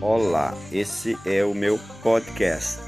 Olá, esse é o meu podcast.